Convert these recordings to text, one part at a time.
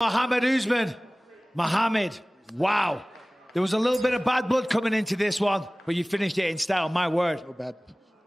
Mohammed Usman. Mohammed, wow. There was a little bit of bad blood coming into this one, but you finished it in style, my word. No bad,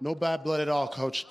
no bad blood at all, coach.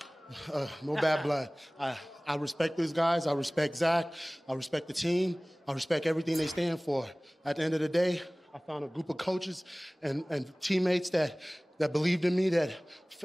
Uh, no bad blood. I, I respect these guys. I respect Zach. I respect the team. I respect everything they stand for. At the end of the day, I found a group of coaches and, and teammates that, that believed in me, that,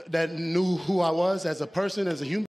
that knew who I was as a person, as a human.